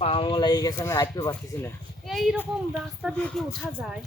পা আমার লেগে গেছে আমি রাখতে পারতেছি না। এইরকম রাস্তা দিয়ে কি উঠা যায়?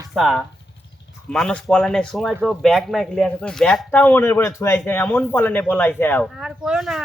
আচ্ছা মানুষ পলানের সময় তো ব্যাগ ম্যাগ লিয়ে আছে তুমি ব্যাগটাও মনের পরে থুয়াইছে এমন পলানে পলাইছে আর কয়ো না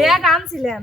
ব্যাগ আনছিলেন।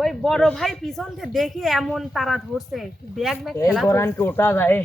ওই বড় ভাই পিছন থেকে দেখি এমন তারা ধরছে ব্যাগ ম্যাগ এই খেলা গরান কি ওটা যায়।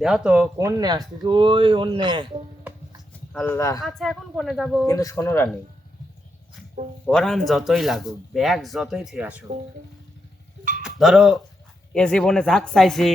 দেখো তো কোন নে আসতেছে? ওই অন্যে। আল্লাহ। আচ্ছা এখন কোনে যাব? কিন্তু শোনো রানী ওরান যতই লাগুক ব্যাগ যতই থেকে আসুক। ধরো এ জীবনে যাক চাইছি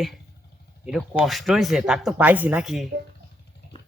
একটু কষ্ট হয়েছে তাক তো পাইছি নাকি?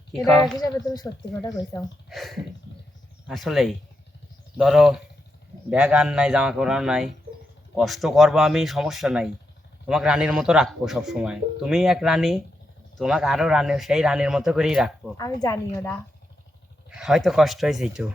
কি তুমি সত্যি কথা আসলেই ধরো ব্যাগ আর নাই জামা কাপড় নাই কষ্ট করব আমি সমস্যা নাই। তোমাকে রানীর মতো রাখব সব সময় তুমি এক রানী তোমাকে আরও রানী সেই রানীর মতো করেই রাখব। আমি জানি ওরা হয়তো কষ্ট হয়েছে একটু।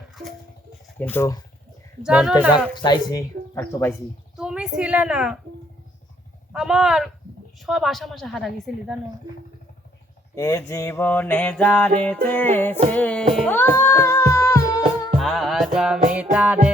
কিন্তু জানো না। চাইছি আর পাইছি। তুমি ছিলে না। আমার সব আশা মাসা হারা গেছিলি জানো। এ জীবনে যারে চেয়েছে আজ আমি তারে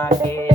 তোমাকে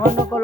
এখন নকল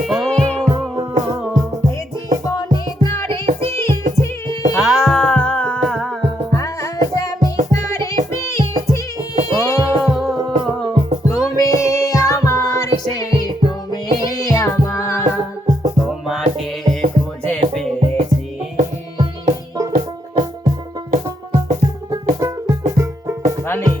রানী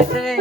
哎。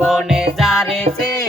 জীবনে যারে সে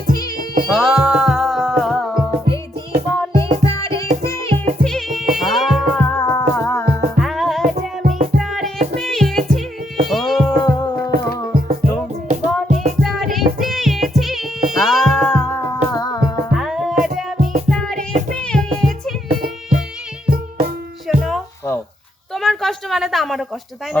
আমারও কষ্ট তাই না?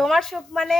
তোমার সুখ মানে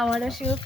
আমারও সুখ।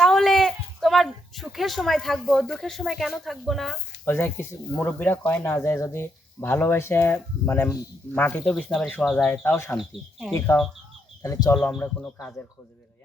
তাহলে তোমার সুখের সময় থাকব দুঃখের সময় কেন থাকব না? ওই যে কিছু মুরব্বীরা কয় না যে যদি ভালোবাসে মানে মাটিতেও বিছনা বাড়ি শোয়া যায় তাও শান্তি। হ্যাঁ। কি খাও তাহলে চলো আমরা কোনো কাজের খোঁজ বেরোই